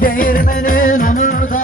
Değirmenin onu da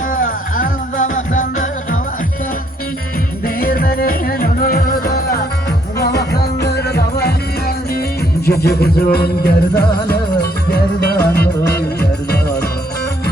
Anda bakandı kavakta Değirmenin onu da Babakandı kavakta Cici kızım gerdanı Gerdanı. Gerdanı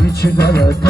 Üç kalıp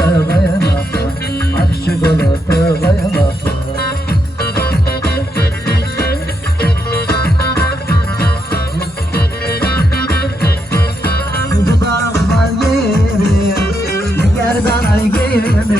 gibi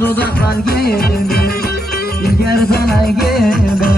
Dudaklar gibi, gerdanay gibi.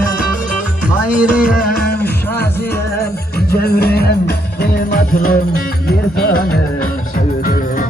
Hayriyem, şaziyem, cevriyem Benim aklım bir tanem sevdim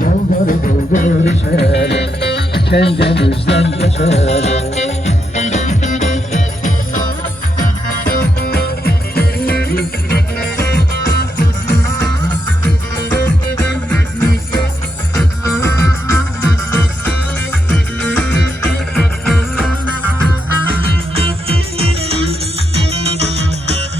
Doldur doldur içerim Kendimizden geçerim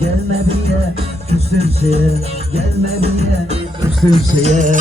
Gelme diye küstümseye Gelme diye küstümseye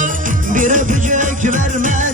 Bir öpücük Vallahi